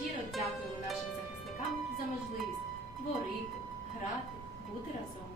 щиро дякуємо нашим захисникам за можливість творити, грати, бути разом.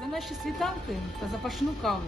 За наші світанки та запашну каву.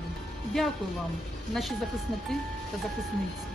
Дякую вам, наші захисники та захисниці.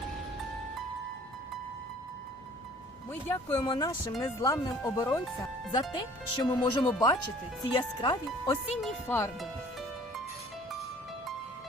Ми дякуємо нашим незламним оборонцям за те, що ми можемо бачити ці яскраві осінні фарби.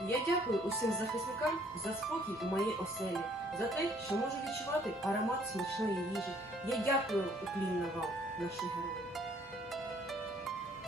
Я дякую усім захисникам за спокій у моїй оселі, за те, що можу відчувати аромат смачної їжі. Я дякую уклінно вам, наші герої.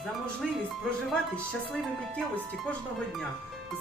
за можливість проживати щасливі миттєвості кожного дня,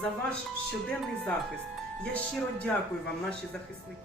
за ваш щоденний захист. Я щиро дякую вам, наші захисники.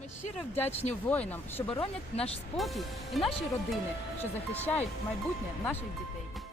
Ми щиро вдячні воїнам, що боронять наш спокій і наші родини, що захищають майбутнє наших дітей.